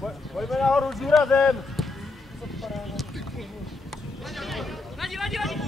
Pojďme nahoru s důrazem. Ladi, ladi, ladi!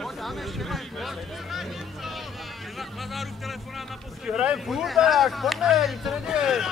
Dobře, Ladi, dobře, Ladi! Hrajem furt tak, pojďme, nic se neděje.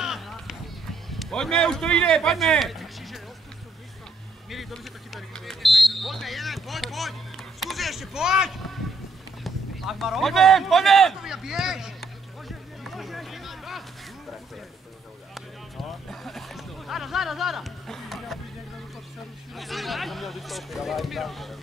Pojďme, už to jde, pojďme! Pojďme, jeden, pojď, pojď! Zkus ještě, pojď! Pojďme, pojďme! To běž! Záda, záda, záda!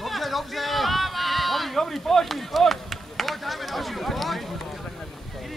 Dobře, dobře! Dobrý, dobrý, pojď, pojď. Pojď, dáme další, pojď!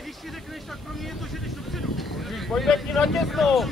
Když ti řekneš, tak pro mě je to, že jdeš dopředu. Pojďme k ní na těsno.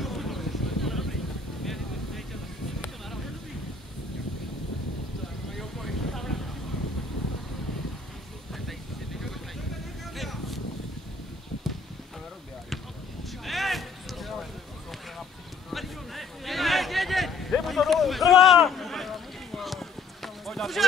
Jeď, jeď! Dej mu to dolů. Trvá. Dobře,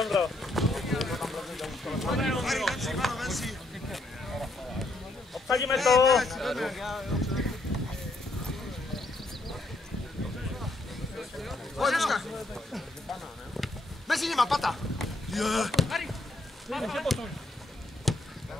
Ondro. Obsadíme to. Pojď, Duška! Mezi nima, pata!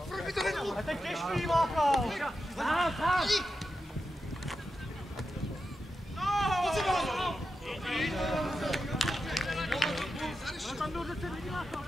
Proč mi to nedal? A teď těžký máchal. Sám, sám! Pojď si, Maro! Tam do řece nedělá to.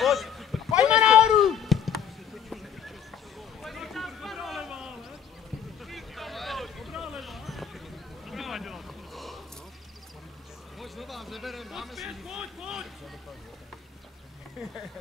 Pojď. Pojďme nahoru.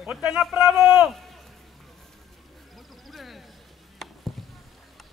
Pojďte napravo.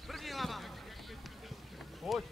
První hlava! Pojď.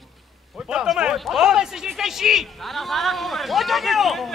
Pojď Pojď, tam, Tome, pojď. pojď, jsi rychlejší! Záda, záda, pojď do něho!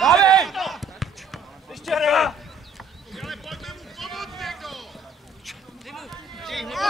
Dávej. Ještě hraje. Pojďme mu pomoct někdo!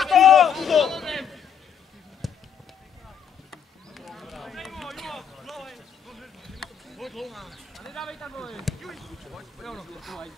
To. To.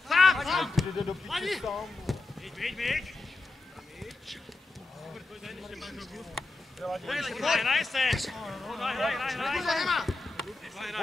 Sám, sám! Jde do piči sám. Víď, víď, víď! Pojď Hraj se! Hraj, hraj, hraj, hraj! Kuza nemá!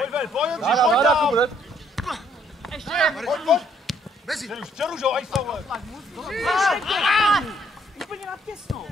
ven, pojď, Ondřej, pojď tam. Ještě! Pojď, pojď. Mezi! Už přeružou, ať jsou. Úplně na těsno!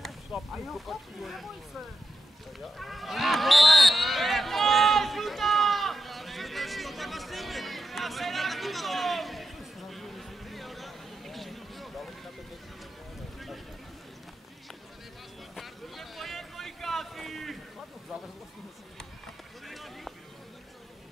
jovens não gostam disso.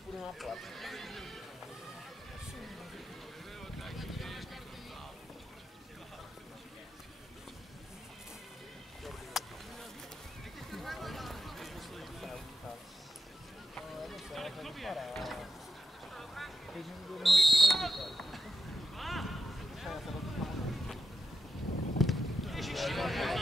Por uma porta.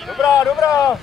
Dobra, dobra!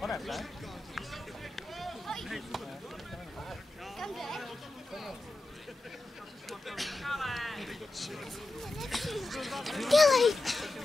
One. Dobrá.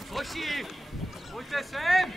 Hoši, pojďte sem.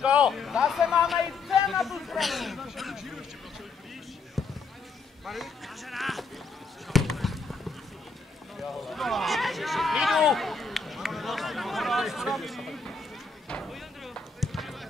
Ko, Zase máme jít sem na tu stranu!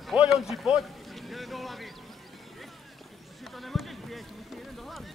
Pojď, Ondři, pojď. Si to nemůžeš bět, musí jeden do hlavy.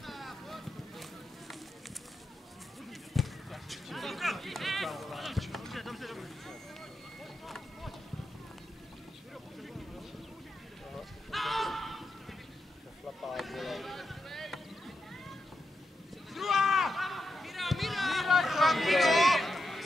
Dobře, dobře, dobře.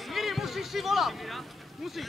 Míry, musíš si volat. Musíš.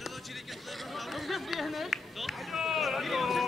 Dobře zběhneš.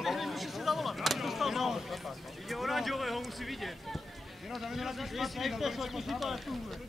Dobře musíš si zavolat. Dostal gol. Je oranžového, musí vidět. Nechce, si to nefunguje.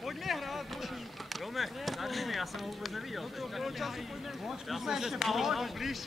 Pojďme hrát, Rome, nad nimi, já jsem ho vůbec neviděl. Já jsem se spál blíž.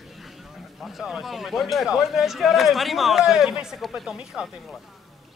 Pojďme, pojďme, ještě hraj. starý má, ale Dívej se, kope to Michal, ty vole.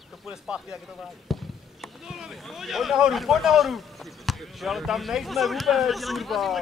To půjde zpátky, jak je to vrátí. Pojď nahoru, pojď nahoru. Že, ale tam nejsme vůbec, kurva.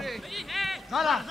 Zada.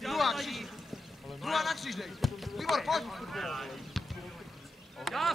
Druhá kříž. Druhá na kříž dej. Libor, pojď.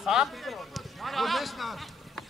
Sám? Pojď.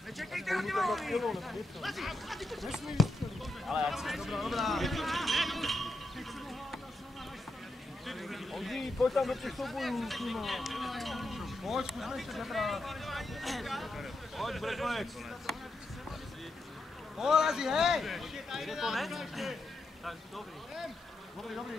Nečekejte na ty voly. Ale jak si... Dobrá, dobrá. Ondří, pojď tam do těch soubojů, nima. Pojď, zkusme ještě zebrat. Pojď, bude konec. Pojď, Lazi, hej. Je konec? Tak dobrý. Dobrý, dobrý.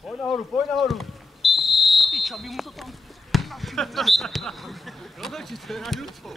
Pojď nahoru, pojď nahoru. Piča, by mu to tam...